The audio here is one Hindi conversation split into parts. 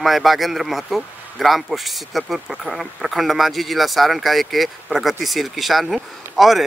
मैं बागेंद्र महतो, ग्राम पोस्ट सीतापुर प्रखंड प्रखंड मांझी जिला सारण का एक प्रगतिशील किसान हूँ और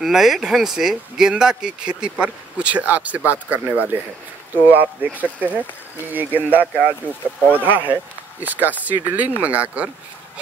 नए ढंग से गेंदा की खेती पर कुछ आपसे बात करने वाले हैं। तो आप देख सकते हैं कि ये गेंदा का जो पौधा है, इसका सीडलिंग मंगाकर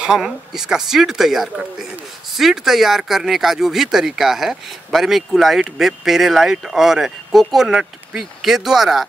हम इसका सीड तैयार करते हैं। सीड तैयार करने का जो भी तरीका है बर्मी कुलाइट पेरेलाइट और कोकोनट पी के द्वारा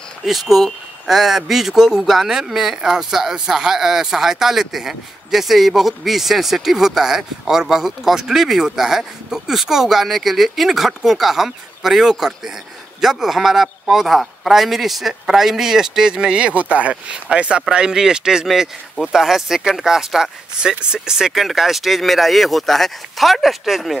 इसको बीज को उगाने में सहा- सहा- सहायता लेते हैं। जैसे ये बहुत बीज सेंसिटिव होता है और बहुत कॉस्टली भी होता है तो इसको उगाने के लिए इन घटकों का हम प्रयोग करते हैं। जब हमारा पौधा प्राइमरी से प्राइमरी स्टेज में ये होता है ऐसा प्राइमरी स्टेज में होता है सेकंड का से, से, सेकंड का स्टेज मेरा ये होता है थर्ड स्टेज में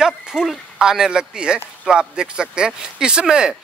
जब फूल आने लगती है तो आप देख सकते हैं इसमें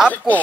आपको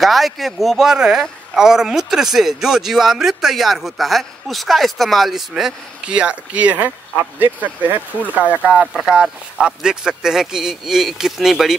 गाय के गोबर और मूत्र से जो जीवामृत तैयार होता है, उसका इस्तेमाल इसमें किया, किए हैं। आप देख सकते हैं फूल का आकार, प्रकार। आप देख सकते हैं कि ये कितनी बड़ी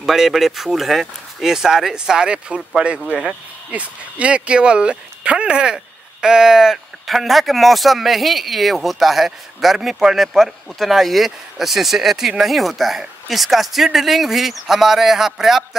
बड़े बड़े फूल हैं। ये सारे सारे फूल पड़े हुए हैं। इस, ये केवल ठंड है ठंडा के मौसम में ही ये होता है। गर्मी पड़ने पर उतना ये अथी नहीं होता है। इसका सीडलिंग भी हमारे यहाँ पर्याप्त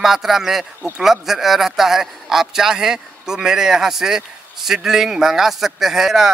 मात्रा में उपलब्ध रहता है। आप चाहें तो मेरे यहाँ से सीडलिंग मंगा सकते हैं। मेरा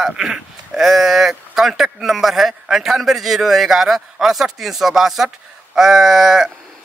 कॉन्टेक्ट नंबर है अंठानवे ज़ीरो ग्यारह अड़सठ तीन सौ बासठ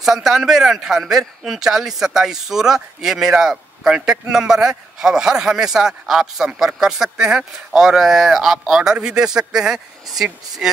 संतानवे अंठानवे उनचालीस सत्ताईस सोलह। ये मेरा कॉन्टेक्ट नंबर है। हम हर हमेशा आप संपर्क कर सकते हैं और आप ऑर्डर भी दे सकते हैं सीड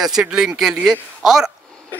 सीडलिंग के लिए। और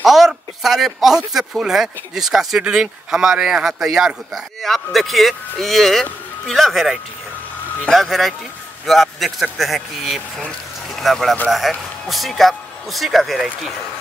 और सारे बहुत से फूल हैं जिसका सीडलिंग हमारे यहाँ तैयार होता है। आप देखिए, ये पीला वेराइटी है। पीला वेराइटी जो आप देख सकते हैं कि ये फूल कितना बड़ा बड़ा है। उसी का उसी का वेराइटी है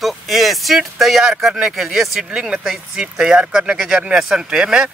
तो ये सीड तैयार करने के लिए सीडलिंग में सीड तैयार करने के जर्मिनेशन ट्रे में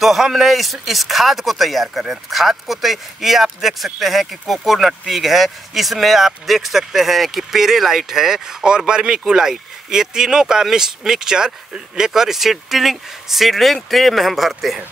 तो हमने इस इस खाद को तैयार कर रहे हैं। खाद को तो ये आप देख सकते हैं कि कोकोनट पीग है इसमें आप देख सकते हैं कि पेरेलाइट है और बर्मिकुलाइट। ये तीनों का मिक्स मिक्सचर लेकर सीडलिंग सीडलिंग ट्रे में हम भरते हैं।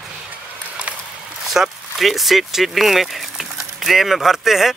सब सीडलिंग में ट्रे में भरते हैं।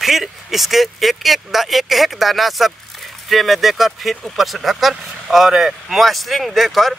फिर इसके एक एक दा, एक एक दाना सब ट्रे में देकर, फिर ऊपर से ढककर और मॉइस्चरिंग देकर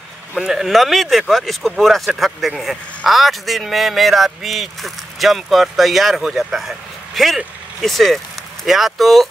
नमी देकर इसको बोरा से ढक देंगे हैं। आठ दिन में मेरा बीज जमकर तैयार हो जाता है। फिर इसे, या तो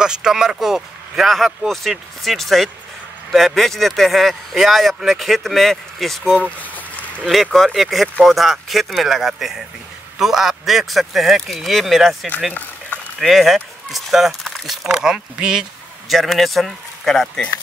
कस्टमर को, ग्राहक को सीड सीड सहित बेच देते हैं या अपने खेत में इसको लेकर एक एक पौधा खेत में लगाते हैं तो आप देख सकते हैं कि ये मेरा सीडलिंग ट्रे है। इस तरह इसको हम बीज जर्मिनेशन कराते हैं।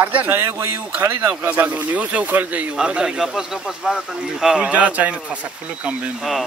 अच्छा एगो ई उखाड़ी ना ओकरा बाद ओनियो से उखड़ जाइयो और तनी गपस गपस बार तनी हाँ, फूल ज़्यादा चाहिए था फूल कम में। हाँ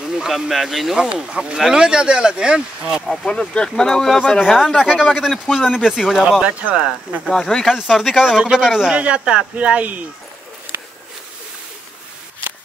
दोनों काम में आ जाई नो। फूलवे ज़्यादा वाला देन अपन देख माने वो अपन ध्यान रखे के बाकी तनी फूल तनी बेसी हो जाबा बचवा गाछ होई खाली सर्दी का होकबे करे जा जाता फिर आई।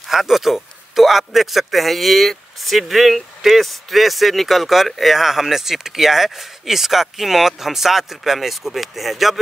हाँ दोस्तों तो आप देख सकते हैं ये सीडरिंग ट्रेस ट्रेस से निकलकर यहाँ हमने शिफ्ट किया है। इसका कीमत हम सात रुपये में इसको बेचते हैं। जब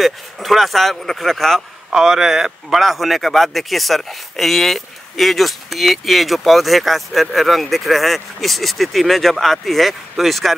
थोड़ा सा रख रखाव और बड़ा होने के बाद देखिए सर, ये ये जो, ये ये जो पौधे का रंग दिख रहे हैं, इस स्थिति में जब आती है तो इसका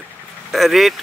रेट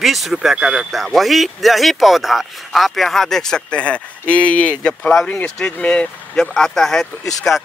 बीस रुपये का रहता है। वही, यही पौधा आप यहाँ देख सकते हैं। ये ये जब फ्लावरिंग स्टेज में जब आता है तो इसका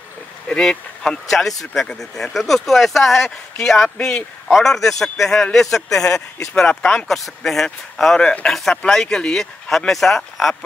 रेट हम चालीस रुपये का देते हैं। तो दोस्तों, ऐसा है कि आप भी ऑर्डर दे सकते हैं, ले सकते हैं, इस पर आप काम कर सकते हैं और सप्लाई के लिए हमेशा आप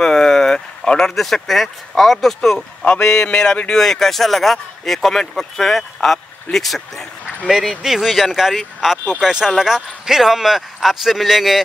ऑर्डर दे सकते हैं। और दोस्तों, अब ये मेरा वीडियो ये कैसा लगा, ये कमेंट बॉक्स में आप लिख सकते हैं। मेरी दी हुई जानकारी आपको कैसा लगा? फिर हम आपसे मिलेंगे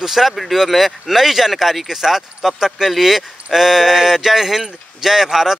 दूसरा वीडियो में नई जानकारी के साथ। तब तक के लिए जय हिंद, जय भारत।